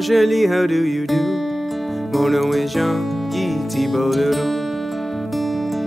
My jolie, how do you do? Mon nom est Jean-Guy Thibault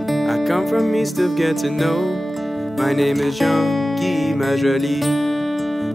I come from east of Gatineau. My name is Jean-Guy, ma jolie.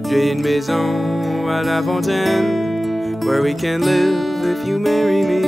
J'ai une maison à la fontaine where we can live if you marry me.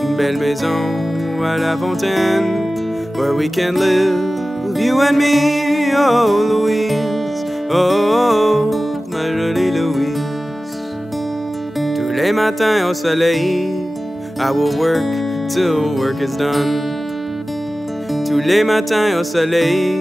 Une belle maison à la fontaine where we can live, you and me. Oh, Louise, oh, ma jolie les matins au soleil, I will work till work is done. Tous les matins au oh, soleil,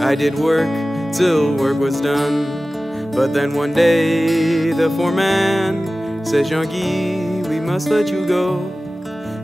I did work till work was done. But then one day the foreman says, Jean-Guy, we must let you go.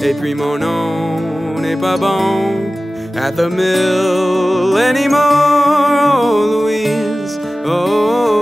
Et puis mon nom n'est pas bon at the mill anymore. Oh, Louise, oh,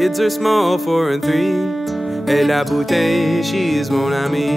kids are small, four and three. Et la bouteille, she's mon amie.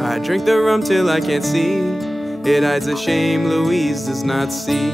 I drink the rum till I can't see. It hides a shame Louise does not see.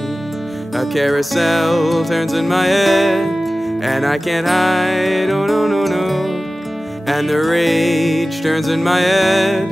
A carousel turns in my head, and I can't hide. Oh no, no, no. And the rage turns in my head.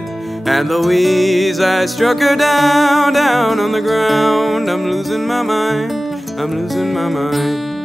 And Louise, I struck her down, down on the ground. I'm losing my mind, I'm losing my mind.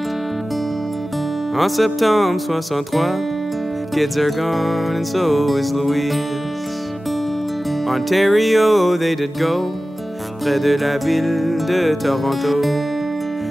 En septembre 63, kids are gone, and so is Louise. Ontario, they did go, près de la ville de Toronto.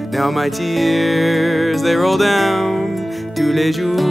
Now my tears, they roll down tous les jours.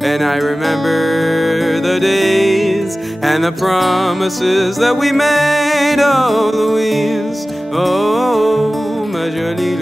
And I remember the days and the promises that we made. Oh, Louise, oh, ma jolie